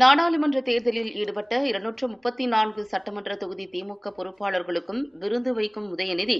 நாடாளுமன்ற தேர்தலில் ஈடுபட்ட இருநூற்று முப்பத்தி நான்கு சட்டமன்ற தொகுதி திமுக பொறுப்பாளர்களுக்கும் விருந்து வைக்கும் உதயநிதி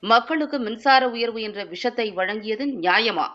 மக்களுக்கு மின்சார உயர்வு என்ற விஷத்தை வழங்கியது நியாயமா?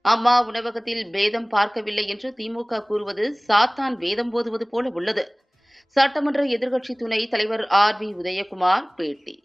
அம்மா உணவகத்தில் பேதம் பார்க்கவில்லை என்று திமுக கூறுவது சாத்தான் வேதம் போதுவது போல உள்ளது. சட்டமன்ற எதிர்க்கட்சி துணை தலைவர் ஆர் வி உதயகுமார் பேட்டி.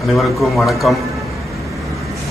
அனைவருக்கும் வணக்கம்.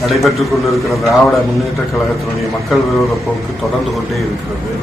நடைபெற்றுக் கொண்டிருக்கிற திராவிட முன்னேற்ற கழகத்தினுடைய மக்கள் விரோத போக்கு தொடர்ந்து கொண்டே இருக்கிறது.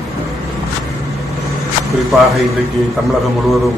குறிப்பாக இன்றைக்கு தமிழகம் முழுவதும்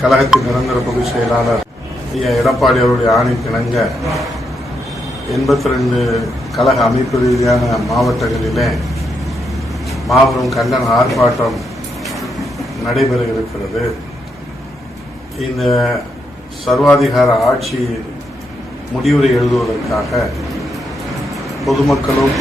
கழகத்தின் நிரந்தர பொதுச் செயலாளர் ஐயா எடப்பாடி அவருடைய ஆணைக்கிணங்க எண்பத்தி ரெண்டு கழக அமைப்பு ரீதியான மாவட்டங்களிலே மாபெரும் கண்டன ஆர்ப்பாட்டம் நடைபெற இருக்கிறது. இந்த சர்வாதிகார ஆட்சி முடிவுரை எழுதுவதற்காக பொதுமக்களும்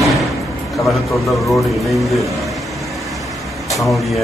கழக தொண்டர்களோடு இணைந்து அவனுடைய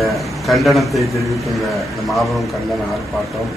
கண்டனத்தை தெரிவிக்கின்ற இந்த மாபெரும் கண்டன ஆர்ப்பாட்டம்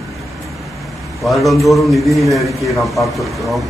வருடந்தோறும் நிதிநிலை அறிக்கையை நாம் பார்த்திருக்கிறோம்.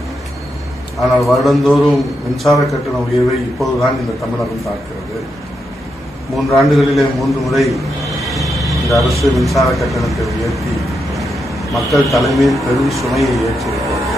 ஆனால் வருடந்தோறும் மின்சார கட்டண உயர்வை இப்போதுதான் இந்த தமிழகம் பார்க்கிறது. மூன்றாண்டுகளிலே மூன்று முறை இந்த அரசு மின்சார கட்டணத்தை உயர்த்தி மக்கள் தலைமையில் பெரும் சுமையை ஏற்றிருக்கிறது.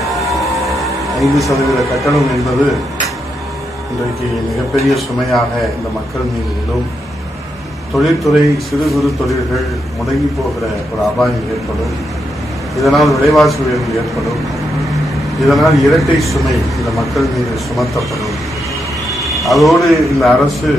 ஐந்து சதவீத கட்டணம் என்பது இன்றைக்கு மிகப்பெரிய சுமையாக இந்த மக்கள் மீது விழும் தொழில்துறை சிறு குறு தொழில்கள் முடங்கி போகிற ஒரு அபாயம் ஏற்படும். இதனால் விலைவாசி உயர்வு ஏற்படும். இதனால் இரட்டை சுமை இந்த மக்கள் மீது சுமத்தப்படும். அதோடு இந்த அரசு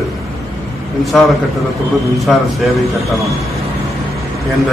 மின்சார கட்டணத்தோடு மின்சார சேவை கட்டணம் என்ற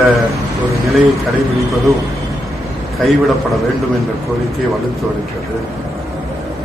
ஒரு நிலையை கடைபிடிப்பதும் கைவிடப்பட வேண்டும் என்ற கோரிக்கை வலுத்து வருகிறது.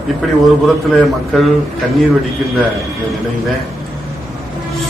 இப்படி ஒரு புறத்தில் மக்கள் கண்ணீர் வெடிக்கின்ற இந்த நிலையில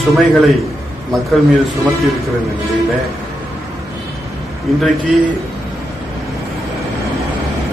சுமைகளை மக்கள் மீது சுமத்தி இருக்கிற இந்த நிலையில இன்றைக்கு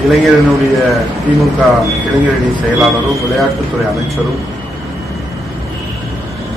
இளைஞரனுடைய திமுக இளைஞரணி செயலாளரும் விளையாட்டுத்துறை அமைச்சரும்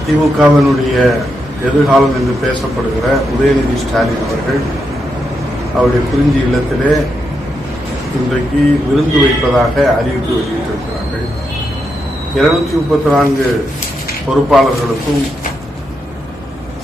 திமுகவினுடைய எதிர்காலம் என்று பேசப்படுகிற உதயநிதி ஸ்டாலின் அவர்கள் அவருடைய குறிஞ்சி இல்லத்திலே இன்றைக்கு விருந்து வைப்பதாக அறிவிப்பு வெளியிட்டிருக்கிறார்கள். இருநூத்தி முப்பத்தி நான்கு பொறுப்பாளர்களுக்கும்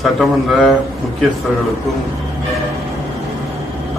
சட்டமன்ற முக்கியஸ்தர்களுக்கும்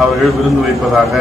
அவர்கள் விருந்து வைப்பதாக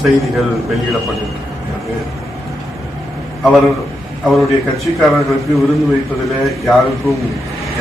செய்திகள் வெளியிடப்பட்டிருக்கிறது. அவர் அவருடைய கட்சிக்காரர்களுக்கு விருந்து வைப்பதில் யாருக்கும்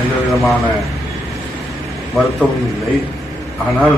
எந்த விதமான வருத்தமும் இல்லை. ஆனால்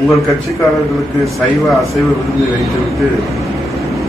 உங்கள் கட்சிக்காரர்களுக்கு சைவ அசைவ விருந்து வைத்துவிட்டு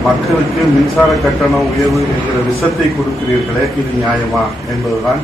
மக்களுக்கு மின்சார கட்டண உயர்வு என்கிற விஷத்தை கொடுக்கிறீர்களே இது நியாயமா என்பதுதான்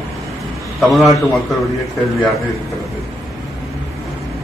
தமிழ்நாட்டு மக்களுடைய கேள்வியாக இருக்கிறது.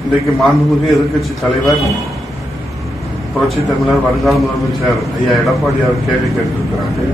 இன்றைக்கு மாண்புமிகு எதிர்க்கட்சி தலைவர் புரட்சி தமிழர் வருங்கால முதலமைச்சர் ஐயா எடப்பாடி அவர் கேள்வி கேட்டிருக்கிறார்கள்.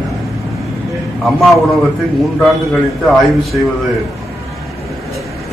அம்மா உணவகத்தை மூன்றாண்டு கழித்து ஆய்வு செய்வது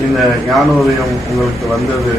இந்த ஞானோதயம் உங்களுக்கு வந்தது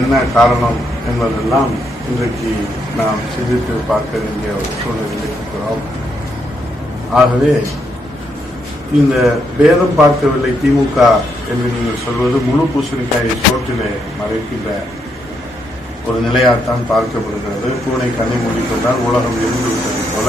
என்ன காரணம் என்பதெல்லாம் இன்றைக்கு நாம் சிந்தித்து பார்க்க வேண்டிய ஒரு சூழ்நிலையில் இருக்கிறோம். ஆகவே இந்த பேதம் பார்க்கவில்லை திமுக என்று நீங்கள் சொல்வது முழு பூசணிக்காயை சோற்றிலே மறைக்கின்ற ஒரு நிலையாகத்தான் பார்க்கப்படுகிறது. பூனை கண்ணை மூடிக்கொண்டால் உலகம் இருந்து விட்டது போல.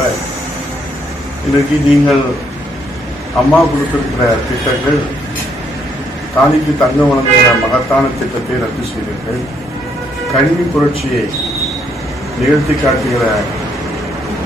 இன்றைக்கு நீங்கள் அம்மா கொடுத்திருக்கிற திட்டங்கள் தாலிக்கு தங்கம் வழங்குகிற மகத்தான திட்டத்தை ரத்து செய்தீர்கள். கணினி புரட்சியை நிகழ்த்தி காட்டுகிற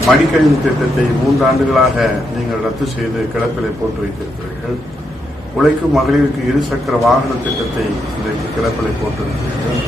மடிக்கணினி திட்டத்தை மூன்று ஆண்டுகளாக நீங்கள் ரத்து செய்து கிடப்பிலை போட்டு வைத்திருக்கிறீர்கள். உழைக்கும் மகளிருக்கு இருசக்கர வாகன திட்டத்தை இன்றைக்கு கிடப்பிலை போட்டிருக்கிறீர்கள்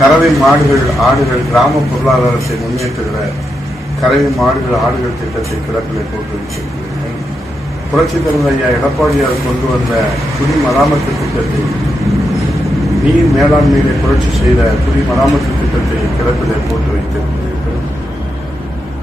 கறவை மாடுகள் ஆடுகள் கிராம பொருளாதாரத்தை முன்னேற்றுகிற கறவை மாடுகள் ஆடுகள் திட்டத்தை கிடப்பிலை போட்டு வைத்திருக்கிறீர்கள் புரட்சி தலைவர் ஐயா எடப்பாடியார் கொண்டு வந்த குடி மராமத்து திட்டத்தை நீர் மேலாண்மையிலே புரட்சி செய்த குடி மராமத்து திட்டத்தை கிடப்பிலே போட்டு வைத்திருக்கிறீர்கள்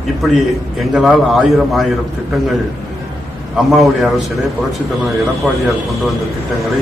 இப்படி எங்களால் ஆயிரம் ஆயிரம் திட்டங்கள் அம்மாவுடைய அரசிலே புரட்சி தலைவர் எடப்பாடியார் கொண்டு வந்த திட்டங்களை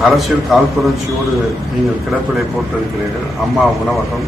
அரசியல் காழ்ப்புணர்ச்சியோடு நீங்கள் கிடப்பிலை போட்டிருக்கிறீர்கள். அம்மா உணவகம்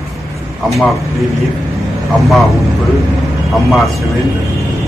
அம்மா குடிநீர் அம்மா உப்பு அம்மா சிமெண்ட்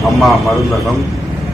அம்மா மருந்தகம்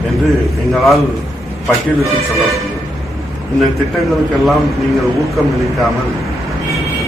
என்று எங்களால் பட்டியலிட்டு சொல்ல முடியும் இந்த திட்டங்களுக்கெல்லாம் நீங்கள் ஊக்கம் அளிக்காமல்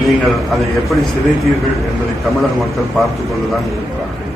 நீங்கள் அதை எப்படி சிதைத்தீர்கள் என்பதை தமிழக மக்கள் பார்த்து கொண்டுதான் இருக்கிறார்கள்.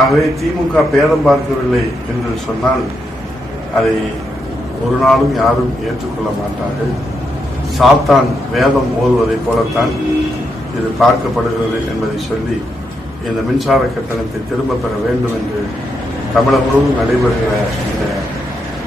ஆகவே திமுக பேதம் பார்க்கவில்லை என்று சொன்னால் அதை ஒரு நாளும் யாரும் ஏற்றுக்கொள்ள மாட்டார்கள். சாத்தான் வேதம் ஓதுவதைப் போலத்தான் இது பார்க்கப்படுகிறது என்பதை சொல்லி இந்த மின்சார கட்டணத்தை திரும்ப பெற வேண்டும் என்று தமிழகம் முழுவதும் நடைபெறுகிற இந்த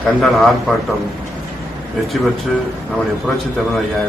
கண்டன ஆர்ப்பாட்டம் வெற்றி பெற்று நம்முடைய புரட்சி தமிழர் ஐயா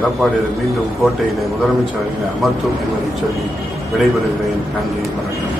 மீண்டும் கோட்டையிலே முதலமைச்சர் அமர்த்தும் என்பதை சொல்லி விடைபெறுகிறேன். நன்றி வணக்கம்.